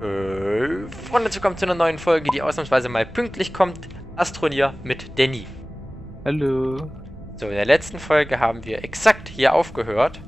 Äh, Freunde, willkommen zu einer neuen Folge, die ausnahmsweise mal pünktlich kommt. Astronier mit Danny. Hallo. So, in der letzten Folge haben wir exakt hier aufgehört.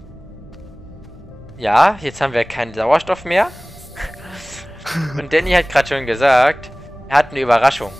Ja, jetzt haben wir keinen Sauerstoff mehr. Und Danny hat gerade schon gesagt, er hat eine Überraschung.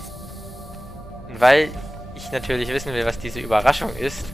Und weil ich natürlich wissen will, was diese Überraschung ist.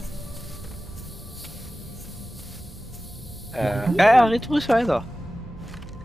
Äh, ja, ja, red ruhig weiter.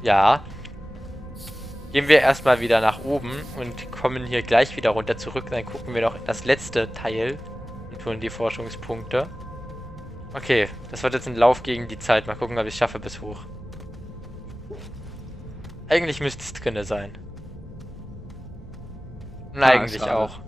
Ja. Gehen wir erstmal wieder nach oben und kommen hier gleich wieder runter zurück. Dann gucken wir noch das letzte Teil und tun die Forschungspunkte. Okay, das wird jetzt ein Lauf gegen die Zeit. Mal gucken, ob ich es schaffe bis hoch. Eigentlich müsste es drinne sein. Und Ah, eigentlich schade. auch.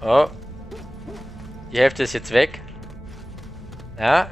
Oh. Die Hälfte ist jetzt weg. Ja.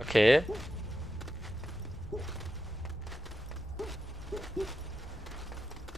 Okay.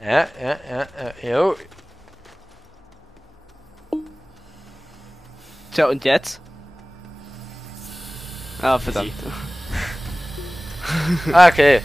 Ja, ja, ja, ja, jo. Tja, und jetzt? Ah, verdammt. Ah, Okay.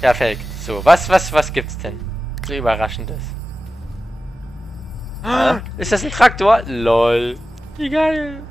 Perfekt. So, was, was, was gibt's denn? So überraschendes. Ah, Ist das ein Traktor? LOL. Wie geil.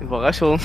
Überraschung.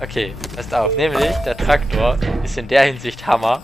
Okay, passt auf. Nämlich, der Traktor ist in der Hinsicht Hammer.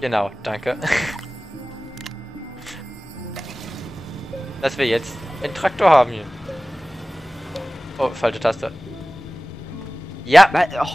Genau, danke. Dass wir jetzt einen Traktor haben hier. Oh, falsche Taste. Ja, Nein, oh.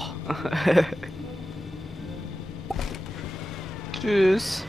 Tschüss.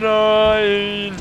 Nein!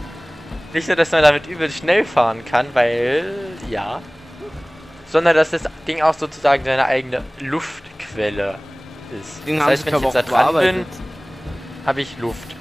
Nicht nur, dass man damit übel schnell fahren kann, weil, ja, sondern dass das Ding auch sozusagen seine eigene Luftquelle ist. Den das heißt, wenn ich jetzt da dran bin, habe ich Luft.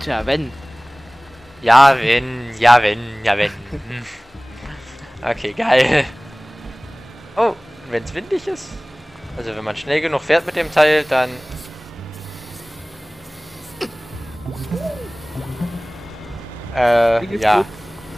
Tja, wenn. Ja, wenn, ja, wenn, ja, wenn. Hm. okay, geil. Oh, wenn es windig ist, also wenn man schnell genug fährt mit dem Teil, dann... Äh, ja, gut?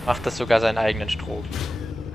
macht das sogar seinen eigenen Strom.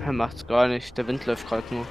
Er macht's gar nicht. Der Wind läuft gerade nur.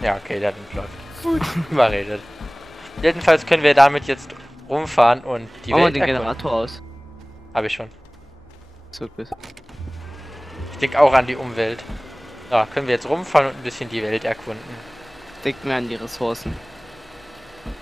Ja, okay, der Wind läuft. Gut, überredet. Jedenfalls können wir damit jetzt rumfahren und die Machen wir Welt den erkunden. Generator aus. Habe ich schon. So gut. Ich denke auch an die Umwelt. Ja, können wir jetzt rumfahren und ein bisschen die Welt erkunden. Denkt mir an die Ressourcen.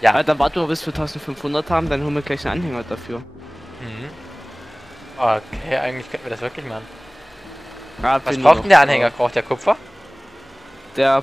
Ja. Ja, dann warten wir bis wir 1500 haben, dann holen wir gleich einen Anhänger dafür. Mhm. Okay, eigentlich könnten wir das wirklich machen. Ja, Was braucht denn der Anhänger? Braucht der Kupfer? Der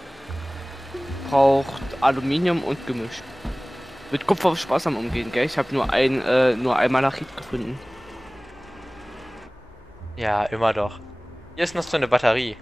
braucht Aluminium und Gemisch. Mit Kupfer Spaß am Umgehen, gell? Ich habe nur ein, äh, nur einmal Malachit gefunden. Ja, immer doch. Hier ist noch so eine Batterie.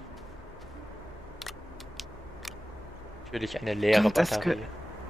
Natürlich eine leere Das Batterie.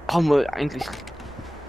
Brauchen wir eigentlich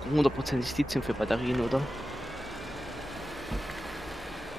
hundertprozentig Lithium für Batterien, oder? Du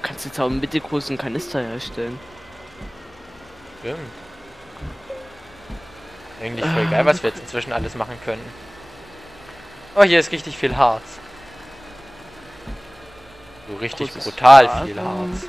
kannst jetzt auch einen mittelgroßen Kanister herstellen. Stimmt. Eigentlich voll geil, was wir jetzt inzwischen alles machen können. Oh, hier ist richtig viel Harz. So richtig Großes brutal Lager. viel Harz.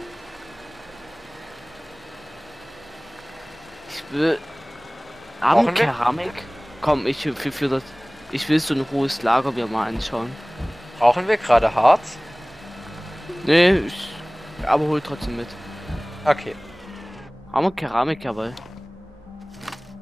Ich will. Haben wir? Keramik? Komm, ich für, für das. Ich will so ein hohes Lager mir mal anschauen. Brauchen wir gerade Harz? Nee, ich, aber hol trotzdem mit. Okay, Haben wir Keramik, jawohl.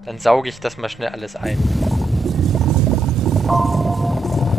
Dann sauge ich das mal schnell alles ein.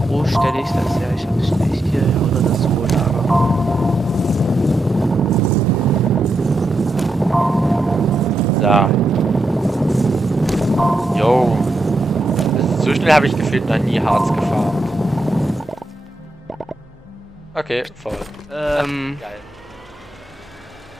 Wo stelle ich das her? Ich habe es nicht hier oder das Rohlager. Da. Yo. So schnell habe ich gefühlt noch nie Harz gefahren. Okay, voll. Ähm, Geil.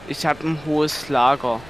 ich habe ein hohes Lager.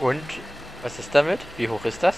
Und was ist damit? Wie hoch ist das?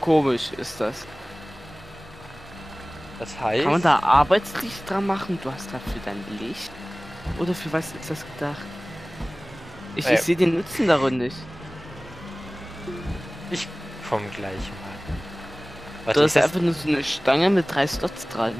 Komisch ist das. Das heißt. Kann man da Arbeitslicht dran machen? Du hast dafür dein Licht? Oder für was ist das gedacht? Ich, Äh. ich sehe den Nutzen darin nicht. Ich komm gleich mal. Was ist ist das? einfach nur so eine Stange mit drei Slots dran.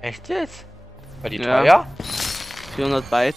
Echt jetzt? War die Ja. teuer? 400 Byte.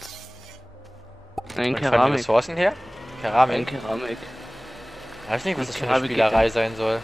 Ein Und von den Keramik. Ressourcen her? Keramik. Keramik. Ich weiß nicht, was das für eine Keramik Spielerei sein soll.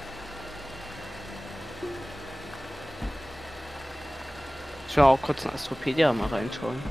Ich will auch kurz in Astropedia mal reinschauen.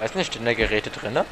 Weiß nicht, stehen da Geräte drinne?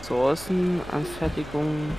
Ressourcen, Anfertigung.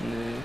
Nee.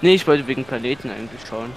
Nee, ich wollte wegen Planeten eigentlich schauen.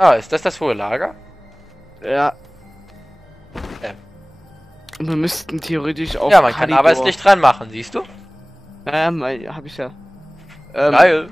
Ah, ist das das hohe Lager? Ja. Ähm. Und wir müssten theoretisch auch. ja, man kann Kalidor- Arbeitslicht dran machen, siehst du? Ja, mein, hab ich ja. Ähm, Geil.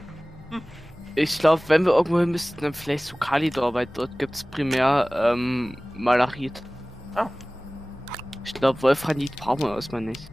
Ich glaube, wenn wir irgendwo hin müssten, dann vielleicht zu Kalidor, weil dort gibt's primär ähm, Malachit. Ah. Ich glaube, Wolfranit brauchen wir erstmal nicht.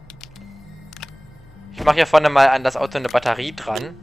Ich mache hier vorne mal an das Auto eine Batterie dran.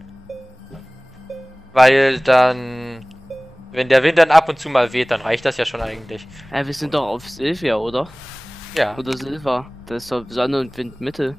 Weil dann... Wenn der Wind dann ab und zu mal weht, dann reicht das ja schon eigentlich. Ja, wir sind doch auf Silvia, oder? Ja, Oder Silva. Das ist doch Sonne und Wind Mitte.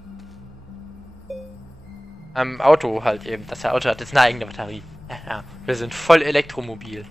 am Auto halt eben. Das Auto hat jetzt eine eigene Batterie. Ja, wir sind voll elektromobil.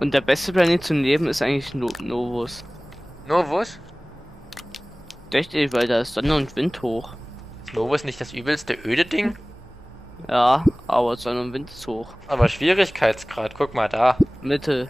Und der beste Planet zum Leben ist eigentlich no Novus. Novus? Richtig, weil da ist Sonne und Wind hoch. Ist Novus nicht das übelste öde Ding? Ja, aber Sonne und Wind ist hoch. Aber Schwierigkeitsgrad, guck mal da. Mittel.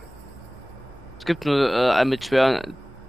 Es gibt nur äh, einen mit schwer,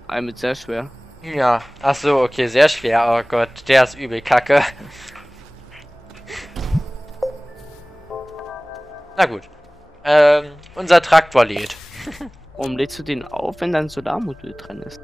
einen mit sehr schwer. Ja, ach so, okay, sehr schwer. Oh Gott, der ist übel kacke. Na gut. Ähm, unser Traktor lädt. Warum lädst du den auf, wenn da ein Solarmodul drin ist?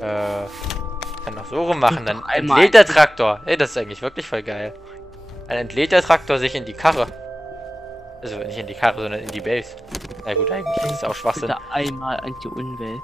Äh, kann auch so rum machen, dann entlädt der Traktor. Ey, das ist eigentlich wirklich voll geil. Dann entlädt der Traktor sich in die Karre. Also nicht in die Karre, sondern in die Base. Na gut, eigentlich ist es auch Schwachsinn. Bitte einmal an die Umwelt.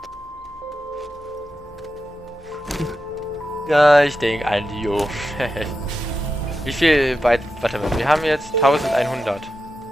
Ja, ich denke an die, jo. Wie viel weit... Warte mal, wir haben jetzt 1100.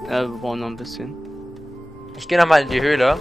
Ja, wir brauchen noch ein bisschen. Ich gehe nochmal in die Höhle.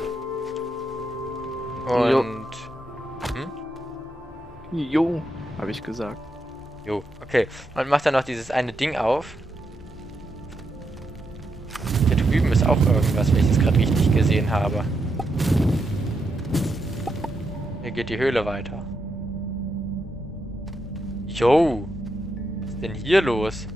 Jo. Und... Hm? Jo, habe ich gesagt. Jo, okay. Und macht dann noch dieses eine Ding auf. Hier drüben ist auch irgendwas, wenn ich das gerade richtig gesehen habe. Hier geht die Höhle weiter. Yo! Was ist denn hier los?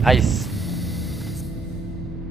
Nice.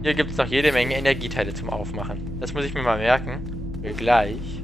Hier gibt es noch jede Menge Energieteile zum Aufmachen. Das muss ich mir mal merken. Für gleich.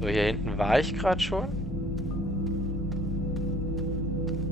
So, hier hinten war ich gerade schon.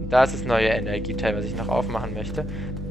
Da ist das neue Energieteil, was ich noch aufmachen möchte.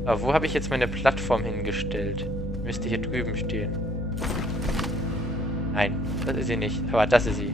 Aber wo habe ich jetzt meine Plattform hingestellt? Müsste hier drüben stehen. Nein, das ist sie nicht. Aber das ist sie.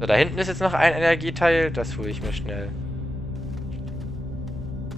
So, da hinten ist jetzt noch ein Energieteil. Das hole ich mir schnell.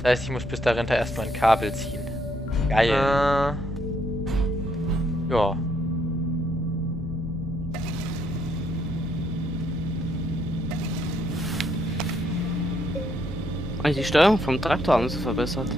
Das heißt, ich muss bis dahinter erstmal ein Kabel ziehen. Geil. Äh, ja. Also die Steuerung vom Traktor haben sie verbessert.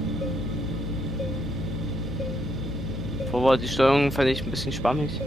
Vorher die Steuerung fand ich ein bisschen schwammig.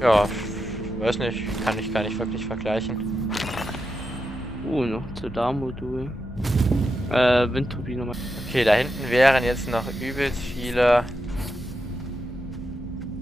Ja, weiß nicht. Kann ich gar nicht wirklich vergleichen. Uh, noch Solarmodul. Äh, Windturbine mal. Okay, da hinten wären jetzt noch übelst viele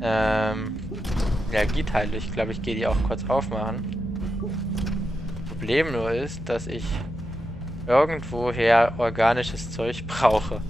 ähm, Energieteile. Ich glaube, ich gehe die auch kurz aufmachen. Problem nur ist, dass ich irgendwoher organisches Zeug brauche.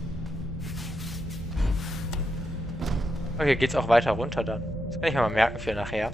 Okay, geht's auch weiter runter dann. Das kann ich mir mal merken für nachher.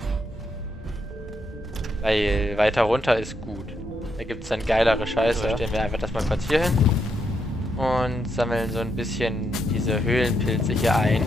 Weil weiter runter ist gut. Da gibt's dann geilere Scheiße. So, stellen wir einfach das mal kurz hier hin. Und sammeln so ein bisschen diese Höhlenpilze hier ein.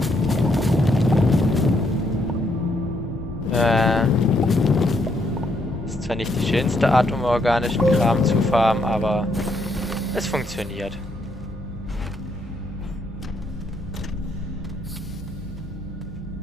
Äh, ist zwar nicht die schönste Art, um organischen Kram zu farmen, aber es funktioniert.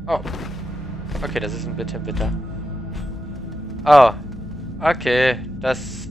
Oh. Okay, das ist ein Bitte, bitte. Oh. Okay, das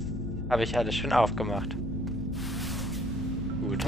habe ich alles schon aufgemacht. Gut.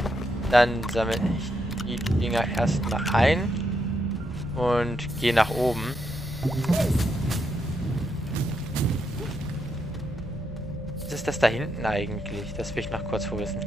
Dann sammle ich die Dinger erstmal ein und gehe nach oben. Was ist das da hinten eigentlich? Das will ich noch kurz wissen.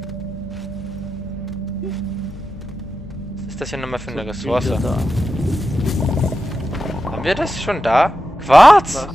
Was ist das hier nochmal für eine Ressource? Haben wir das schon da? Quarz!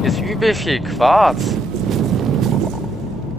Hier ist übel viel Quarz.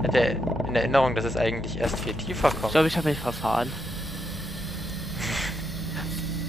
Ich hatte in Erinnerung, dass es eigentlich erst viel tiefer Ich kommt. glaube, ich habe mich verfahren.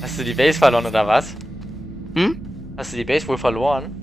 Hast du die Base verloren oder was? Hm? Hast du die Base wohl verloren?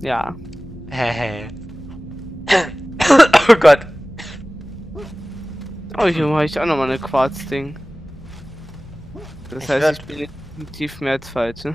Ja. Hehe. oh Gott. Oh, hier habe ich auch nochmal eine Quarz-Ding. Das Ich heißt, werd- ich bin definitiv mehr als falsch.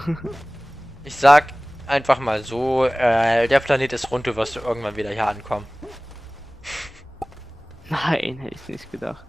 Ich sag einfach mal so, äh, der Planet ist rund, du wirst irgendwann wieder hier ankommen. Nein, hätte ich nicht gedacht.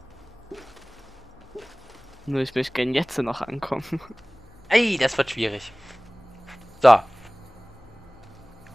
Nur ich möchte gern jetzt noch ankommen. Ey, das wird schwierig. So.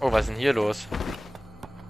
Oh, was ist denn hier los?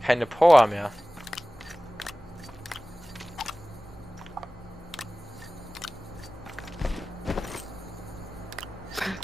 Keine Power mehr.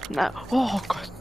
Na, oh Gott.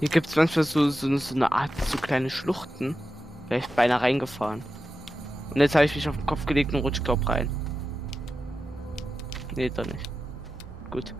Hier gibt es manchmal so, so, so eine Art so kleine Schluchten. Wäre ich beinahe reingefahren. Und jetzt habe ich mich auf den Kopf gelegt und rutsch glaub rein. Nee, doch nicht. Gut.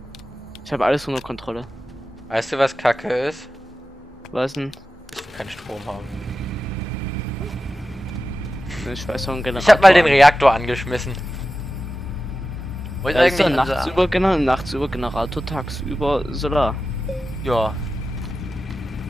Ich habe alles unter Kontrolle. Weißt du, was Kacke ist? Was denn? Dass wir keinen Strom haben. Ich weiß auch ein Generator. Ich hab mal den Reaktor angeschmissen. Wollte Ja, ist eigentlich nachts über, Gener nachts über Generator, tagsüber Solar. Ja.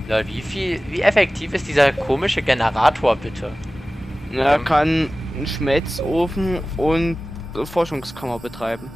Lol, wie viel, wie effektiv ist dieser komische Generator bitte? Er Ähm. kann einen Schmelzofen und eine Forschungskammer betreiben.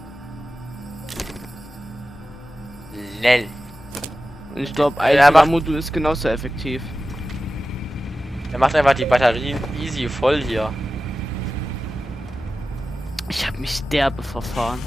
Lell. Und ich glaube, ein Solarmodul ist genauso effektiv. Er macht einfach die Batterien easy voll hier. Ich habe mich derbe verfahren.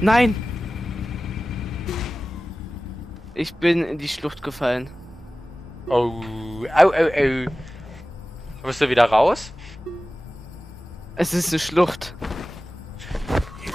Nein! Ich bin in die Schlucht gefallen. Oh, au, au, au. Musst du wieder raus? Es ist eine Schlucht.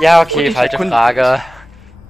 Ja, okay, ich falsche erkunde- Frage.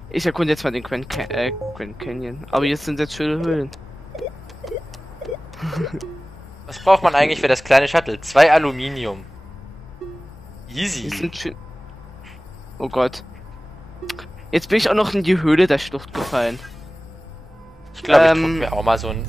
Ich erkunde jetzt mal den Grand, Can äh, Grand Canyon. Aber jetzt sind jetzt schöne Höhlen. Was braucht man eigentlich für das kleine Shuttle? Zwei Aluminium. Easy. Oh Gott. Jetzt bin ich auch noch in die Höhle der Schlucht gefallen. Ich glaube, ich ähm, druck mir auch mal so ein...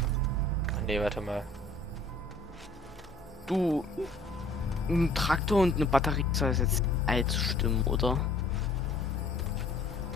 Nee, warte mal. Du. Ein Traktor und eine Batterie soll es jetzt allzu stimmen, oder?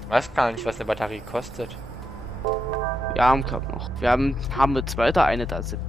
Weiß gar nicht, was eine Batterie kostet. Wir haben glaub noch. Wir haben haben wir zwei oder eine da sind.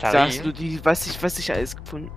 Sagst du die, weiß ich, was ich alles gefunden.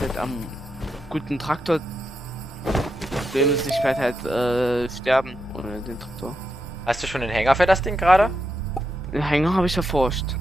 Halt am guten Traktor. Problem ist, ich werde halt äh, sterben ohne den Traktor. Hast du schon den Hänger für das Ding gerade? Den Hänger habe ich erforscht.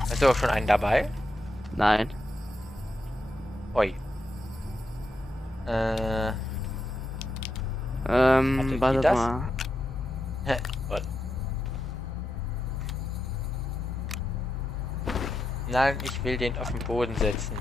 Hast du auch schon einen dabei? Nein. Oi. Äh, Ähm, Warte, das? mal. Nein, ich will den auf den Boden setzen.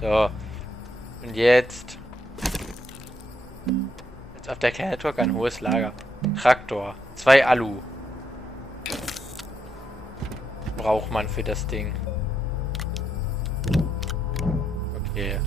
So. Und jetzt. Jetzt auf der kleine Turk ein hohes Lager. Traktor. Zwei Alu. Braucht man für das Ding. Okay.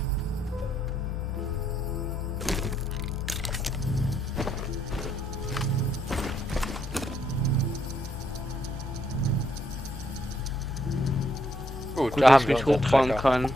Gut, Gut, da dass haben ich mich Trecker. kann.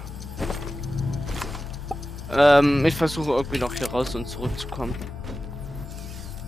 Ähm, ich versuche irgendwie noch hier raus und zurückzukommen.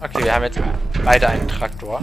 Okay, wir haben jetzt beide einen Traktor.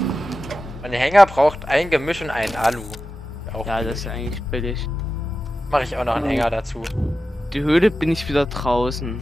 Ein Hänger braucht ein Gemisch und einen Alu. Auch Ja, das ist eigentlich billig. mache ich auch noch einen Hänger dazu. Die Höhle bin ich wieder draußen.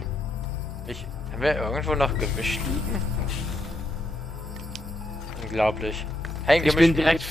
Ich, haben wir irgendwo noch Gemisch liegen? Unglaublich. Ich Gemisch. bin direkt.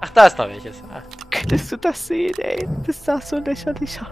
Ach, da ist noch welches. Ah. Könntest du das sehen, ey? Das sah so lächerlich aus.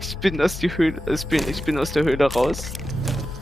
Ich bin aus die Höhle. Ich bin, ich bin aus der Höhle raus.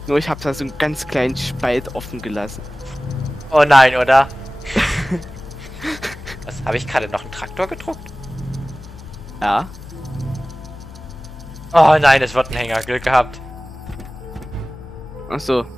Nur ich habe da so einen ganz kleinen Spalt offen gelassen. Oh nein, oder? Was? Habe ich gerade noch einen Traktor gedruckt? Ja. Oh nein, es wird ein Hänger. Glück gehabt. Achso.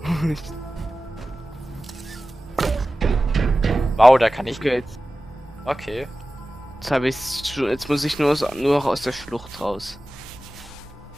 Wow, da kann ich... okay, jetzt, Okay. jetzt habe ich Jetzt muss ich nur, aus- nur noch aus der Schlucht raus.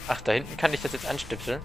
Ach, da hinten kann ich das jetzt anstipseln.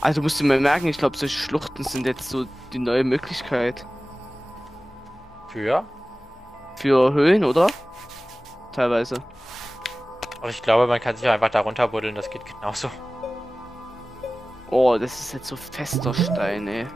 Also musst du mir merken, ich glaube, solche Schluchten sind jetzt so die neue Möglichkeit Für? für Höhlen, oder? Teilweise. Aber ich glaube, man kann sich auch einfach da runter buddeln. Das geht genauso. Oh, das ist jetzt so fester Stein, ey.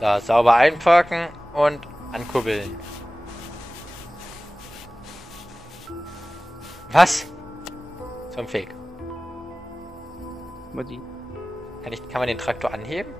Da, sauber einparken und ankurbeln. Was? Zum Fake. Kann, ich, kann man den Traktor anheben?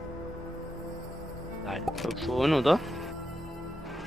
Nein, schon, oder?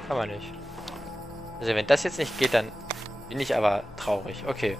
kann man nicht. Also wenn das jetzt nicht geht, dann bin ich aber traurig. Okay.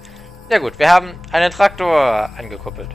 Sehr gut, wir haben einen Traktor angekuppelt.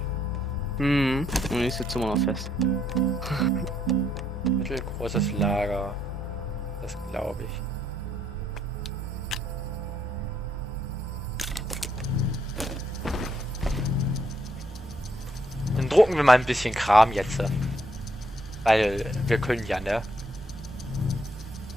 Hm. Und ich sitze immer noch fest. Mittelgroßes Lager. Das glaube ich. Dann drucken wir mal ein bisschen Kram jetzt. Weil wir können ja, ne?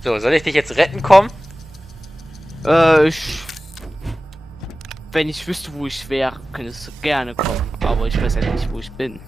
So, soll ich dich jetzt retten kommen? Äh, ich. Wenn ich wüsste, wo ich wäre, könntest du gerne kommen. Aber ich weiß halt nicht, wo ich bin.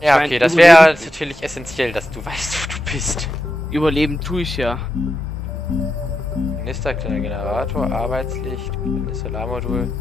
Ja, mein, okay, das wäre natürlich essentiell, dass du weißt, wo du bist. Überleben tue ich ja. Kanister, kleiner Generator, Arbeitslicht, kleines Solarmodul.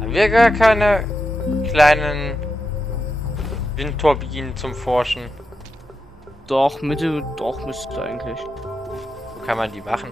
Haben wir gar keine kleinen Windturbinen zum Forschen? Doch, Mitte, doch müsste eigentlich. Wo kann man die machen?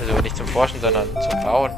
Also nicht zum Forschen, sondern zum Bauen.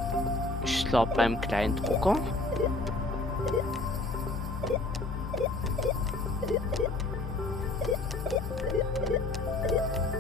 Ich glaube beim kleinen Drucker.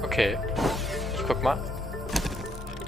Okay. Ich guck mal.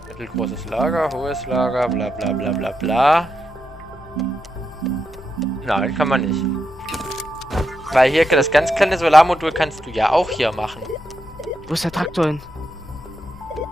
Mittelgroßes Lager, hohes Lager, bla bla bla bla bla. Nein, kann man nicht. Weil hier das ganz kleine Solarmodul kannst du ja auch hier machen. Wo ist der Traktor hin?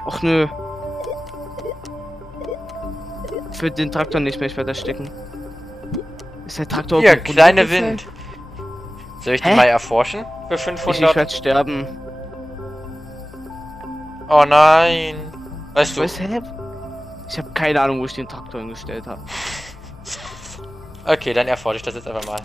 Och nö. Für den Traktor nicht mehr, ich werde stecken. Ist der Traktor Hier, irgendwo kleine? Wind. Soll ich Hä? mal erforschen? Für Ich, ich 500? werde sterben. Oh nein. Weißt du, hä? Ich habe keine Ahnung, wo ich den Traktor hingestellt habe. okay, dann erforsche ich das jetzt einfach mal.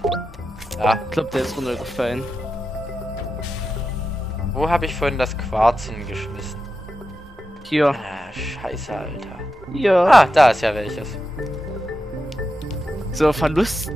Ja, Ich glaube, der ist runtergefallen. wo habe ich vorhin das Quarz hingeschmissen? Hier. Ah, scheiße, Alter. Hier. Ah, da ist ja welches. So, Verlust.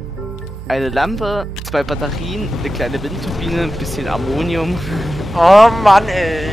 Eine Lampe, zwei Batterien, eine kleine Windturbine, ein bisschen Ammonium. Oh Mann, ey.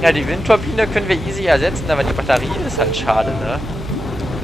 Ja, die Windturbine können wir easy ersetzen, aber die Batterie ist halt schade, ne?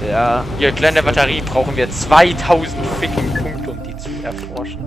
Ja, Hier, kleine Batterie brauchen wir 2000 ficken Punkte, um die zu erforschen.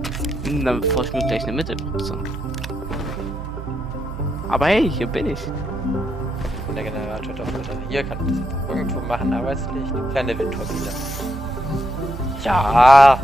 dann bevor ich mir gleich eine Mitte benutze. Aber hey, hier bin ich. Und der Generator doch wieder. Hier kann ich das irgendwo machen, Arbeitslicht. Kleine Windturbine. Ja.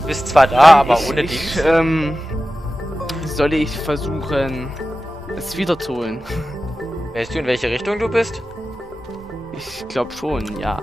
Du bist zwar da, aber ich, ohne ich, Dings. ähm, soll ich versuchen, es wiederzuholen? Weißt du, in welche Richtung du bist? Ich glaube schon, ja.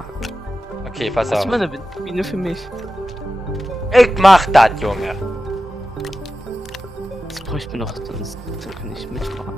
Okay, pass auf. du mal eine Windturbine für mich? Ich mach das, Junge. Das bräuchte mir noch, sonst kann ich mitfahren.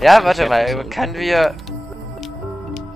Ja, warte Ja, mal. Können wir...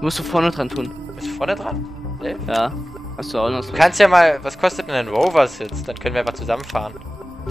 Musst du vorne dran tun. Bist du vorne dran? Safe? Ja. Hast du auch noch so. Du kannst ja mal... Was kostet denn ein Rover-Sitz? Dann können wir einfach zusammenfahren.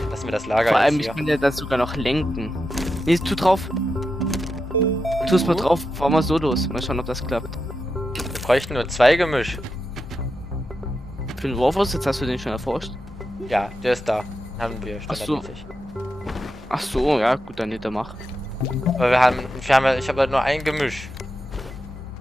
Lassen wir das Lager Vor jetzt allem, ich hier. kann ja das sogar noch lenken. Nee, tu drauf. Tu es mal drauf, fahr mal so los. Mal schauen, ob das klappt. Wir bräuchten nur zwei Gemisch. Für den Warforce, jetzt hast du den schon erforscht. Ja, der ist da. Haben wir Ach so. standardmäßig. Ach so, ja, gut, dann nicht, mach. Aber wir haben... Wir haben ich habe halt nur ein Gemisch.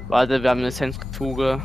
Warte, wir haben eine Zentrifuge.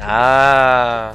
Ah.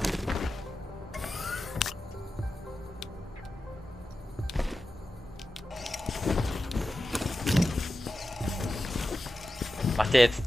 Macht der jetzt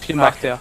Viel macht der.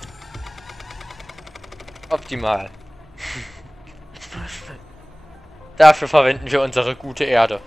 Dafür verwenden wir unsere gute Erde.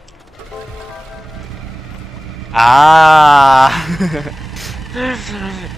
Ah!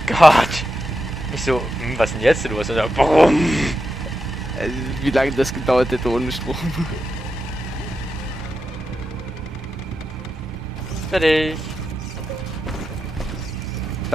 Gott! Ich so, hm, was denn jetzt los? Und dann, brumm! Also, wie lange das gedauert hätte ohne Strom. Fertig.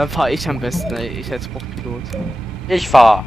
Dann fahre ich am besten, ey. Ich als Bruchpilot. Ich fahr.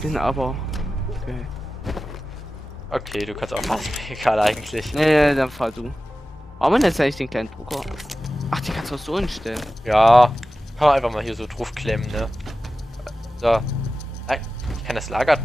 Bin aber. Okay. Okay, du kannst auch fahren. Egal eigentlich. Nee, nee, dann fahr du. Warum man jetzt eigentlich den kleinen Drucker? Ach, die kannst du auch so hinstellen. Ja. Kann man einfach mal hier so draufklemmen, ne? So. Nein, ich kann das Lager.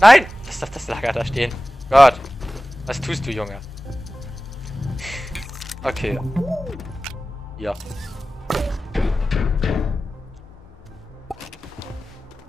Nein! Lass doch das Lager da stehen. Gott. Was tust du, Junge? Okay. Ja.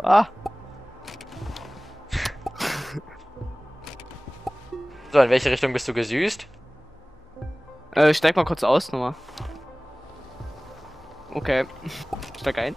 Ah, So, in welche Richtung bist du gesüßt? äh, steig mal kurz aus nochmal. Okay. Steig ein.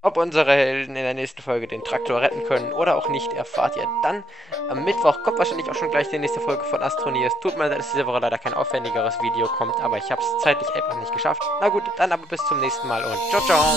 Ob unsere Helden in der nächsten Folge den Traktor retten können oder auch nicht, erfahrt ihr dann. Am Mittwoch kommt wahrscheinlich auch schon gleich die nächste Folge von Astronie. Es tut mir leid, dass diese Woche leider kein aufwendigeres Video kommt, aber ich habe es zeitlich einfach nicht geschafft. Na gut, dann aber bis zum nächsten Mal und ciao, ciao.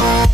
Música